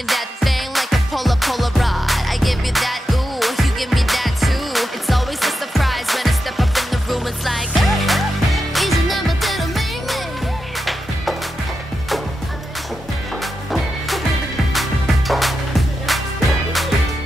shaking that thing like a polar Polaroid. I give you that, ooh, you give me that too. It's always a surprise when I step up in the room. It's like.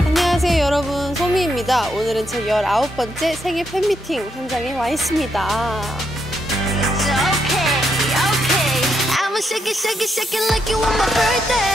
안녕하세요 여러분 소미입니다 오늘은 제 19번째 생일 팬미팅 현장에 와 있습니다 Okay, okay.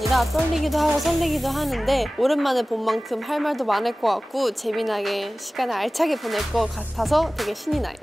오랜만이라 떨리기도 하고 설레기도 하는데 오랜만에 본 만큼 할 말도 많을 것 같고 재미나게 시간을 알차게 보낼 것 같아서 되게 신이 나요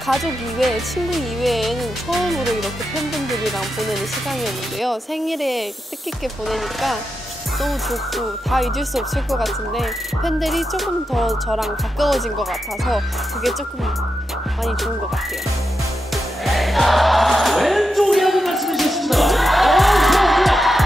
가족 이외, 친구 이외에는 처음으로 이렇게 팬분들이랑 보내는 시간이었는데요. 생일에 뜻깊게 보내니까 너무 좋고 다 잊을 수 없을 것 같은데 팬들이 조금 더 저랑 가까워진 것 같아서 그게 조금 많이 좋은 것 같아요. 왼쪽이라고 말씀해 주셨습니다. 어,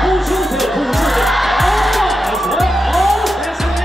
보셔도 돼요. 보셔도 돼요. 아, 좋아요. 어, 세상에.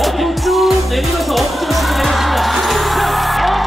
어깨로 쭉 내밀어서 그쪽으로 진행하겠습니다.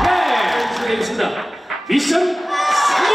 오케이. 진행하겠습니다. 미션 성공!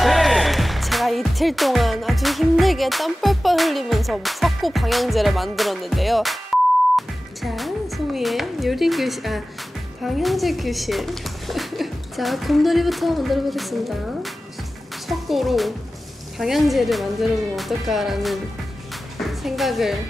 오케이. 제가 이틀 동안 힘들게 땀 뻘뻘 흘리면서 석고 방향제를 만들었는데요. 자, 소미의 요리 교실, 아, 방향제 교실. 자, 곰돌이부터 만들어 보겠습니다. 석고로 방향제를 만들면 어떨까라는 생각을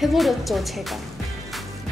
해버렸죠, 제가.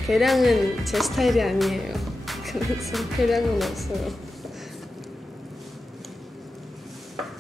계량은 제 스타일이 아니에요. 그래서 계량은 없어요.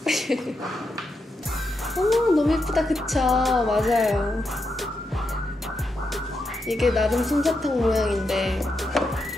너무 예쁘다 그쵸? 맞아요. 이게 나름 솜사탕 모양인데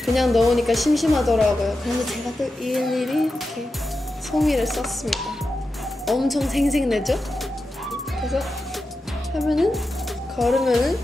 그냥 넣으니까 심심하더라고요. 그래서 제가 또 일일이 이렇게 송이를 썼습니다. 엄청 생생내죠? 그래서 하면은 걸으면은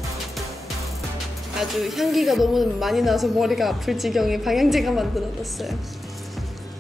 아주 향기가 너무 많이 나서 머리가 아플 지경에 방향제가 만들어졌어요.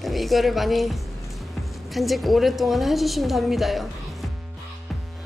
그럼 이거를 많이 간직 오랫동안 해주시면 답니다요.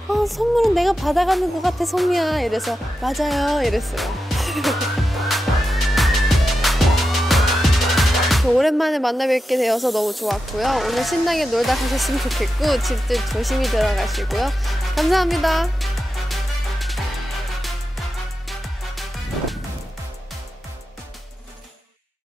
어, 선물은 내가 받아가는 것 같아, 소미야. 이래서, 맞아요. 이랬어요. 그 오랜만에 만나 뵙게 되어서 너무 좋았고요. 오늘 신나게 놀다 가셨으면 좋겠고, 집들 조심히 들어가시고요. 감사합니다.